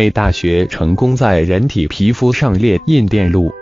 美大学成功在人体皮肤上列印电路。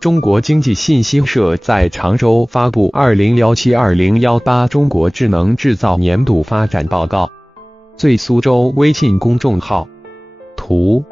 中国经济信息社在常州发布《二零幺七二零幺八中国智能制造年度发展报告》。最苏州微信公众号图。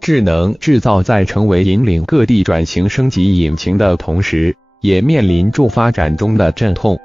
智能制造在成为引领各地转型升级引擎的同时，也面临住发展中的阵痛。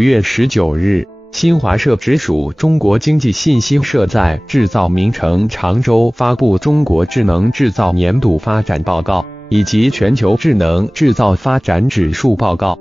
五月十九日，新华社直属中国经济信息社在制造名城常州发布《中国智能制造年度发展报告》以及全球智能制造发展指数报告。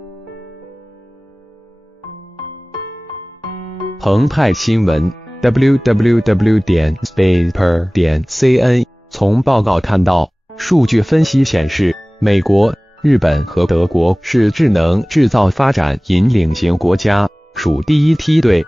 澎湃新闻。www 点 spaper 点 cn 从报告看到，数据分析显示，美国、日本和德国是智能制造发展引领型国家，属第一梯队。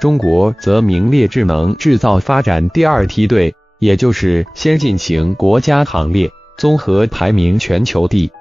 中国则名列智能制造发展第二梯队，也就是先进型国家行列，综合排名全球第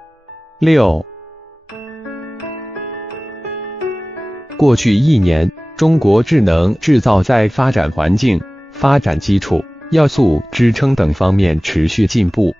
六。过去一年，中国智能制造在发展环境、发展基础、要素支撑等方面持续进步。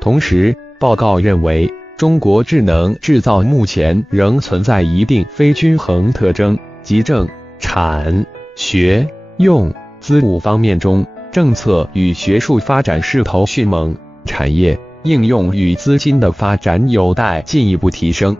同时，报告认为，中国智能制造目前仍存在一定非均衡特征，即政、产、学、用、资五方面中，政策与学术发展势头迅猛，产业应用与资金的发展有待进一步提升。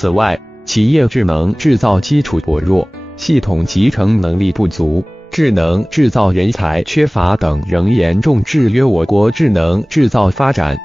此外，企业智能制造基础薄弱、系统集成能力不足、智能制造人才缺乏等，仍严重制约我国智能制造发展。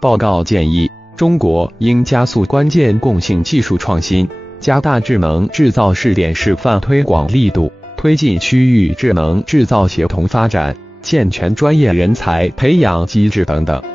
报告建议，中国应加速关键共性技术创新，加大智能制造试点示范推广力度，推进区域智能制造协同发展，健全专业人才培养机制等等。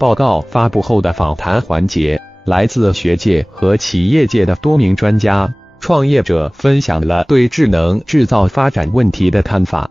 报告发布后的访谈环节，来自学界和企业界的多名专家、创业者分享了对智能制造发展问题的看法。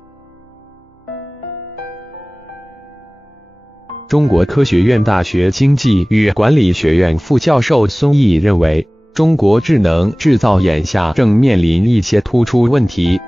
中国科学院大学经济与管理学院副教授孙毅认为，中国智能制造眼下正面临一些突出问题。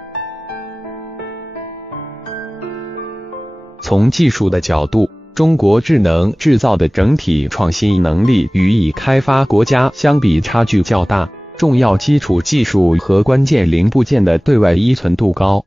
从技术的角度。中国智能制造的整体创新能力与已开发国家相比差距较大，重要基础技术和关键零部件的对外依存度高。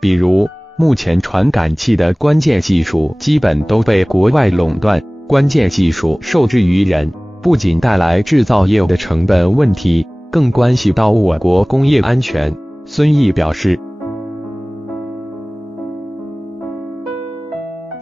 比如，目前传感器的关键技术基本都被国外垄断，关键技术受制于人，不仅带来制造业的成本问题，更关系到我国工业安全。孙毅表示。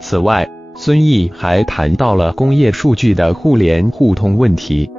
此外，孙毅还谈到了工业数据的互联互通问题。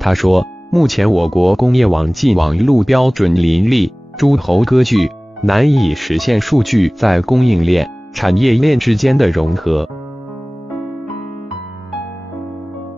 他说，目前我国工业网际网路标准林立，诸侯割据，难以实现数据在供应链、产业链之间的融合。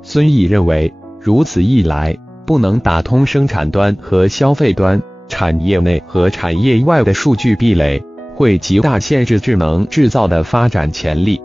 孙毅认为，如此一来，不能打通生产端和消费端、产业内和产业外的数据壁垒。会极大限制智能制造的发展潜力。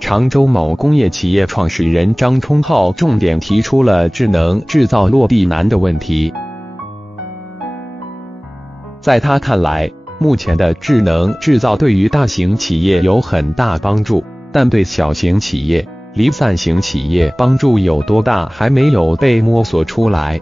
常州某工业企业创始人张冲浩重点提出了智能制造落地难的问题。在他看来，目前的智能制造对于大型企业有很大帮助，但对小型企业、离散型企业帮助有多大，还没有被摸索出来。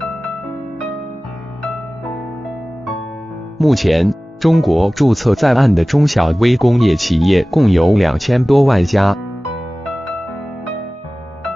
目前，中国注册在案的中小微工业企业共有两千多万家。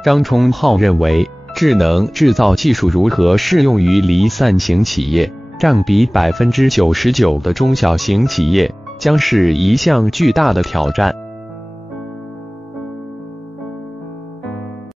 张冲浩认为，智能制造技术如何适用于离散型企业，占比百分之九十九的中小型企业，将是一项巨大的挑战。